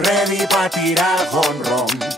ready pa' tirar jonrón.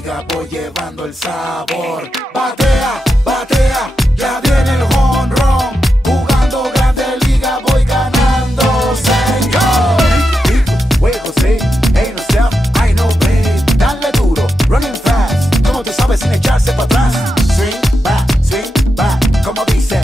voy llevando el sabor. Batea, batea, ya viene el honrón. Jugando grande liga voy ganando, señor. Rico, juego, sí, ain't no self, I know play. Dale duro, running fast, como tú sabes sin echarse para atrás. Swing, back, swing, back, como dice.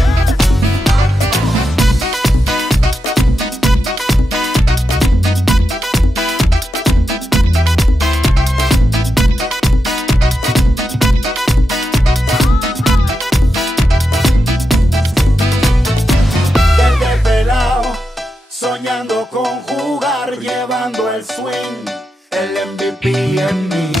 llevando el swing, el MVP en mí.